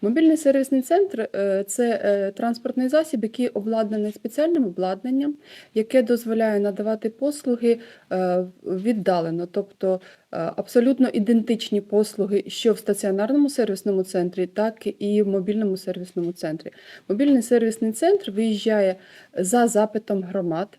Мобільний сервісний центр е, це е, транспортний засіб, який обладнаний спеціальним обладнанням, яке дозволяє надавати послуги е, віддалено, тобто абсолютно ідентичні послуги, що в стаціонарному сервісному центрі, так і в мобільному сервісному центрі. Мобільний сервісний центр виїжджає за запитом громад.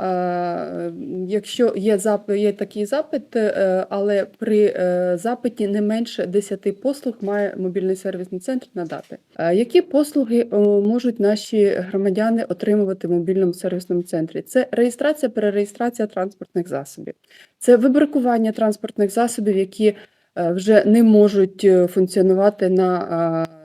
Е, Якщо є зап... є такий запит, е, але при е, запиті не менше 10 послуг має мобільний сервісний центр надати. Які послуги можуть наші громадяни отримувати в мобільному сервісному центрі? Це реєстрація, перереєстрація транспортних засобів, це вибракування транспортних засобів, які вже не можуть функціонувати на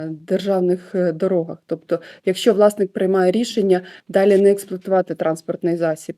державних е, дорогах. Тобто, якщо власник приймає рішення далі не експлуатувати транспортний засіб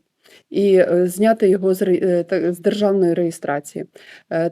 і е, зняти його з, е, державної реєстрації.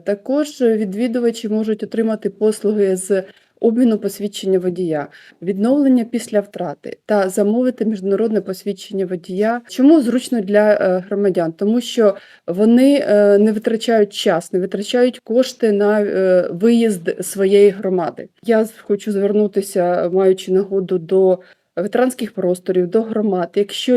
Також відвідувачі можуть отримати послуги з обміну посвідчення водія, відновлення після втрати та замовити міжнародне посвідчення водія. Чому зручно для е, громадян? Тому що вони е, не витрачають час, не витрачають кошти на е, виїзд своєї громади. Я хочу звернутися, маючи нагоду до ветеранських просторів, до громад. Якщо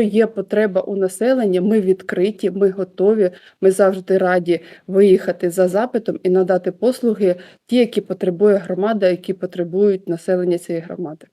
є потреба у населення, ми відкриті, ми готові, ми завжди раді виїхати за запитом і надати послуги, ті, які потребує громада, які потребують населення цієї громади.